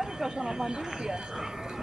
Ach, die habe ich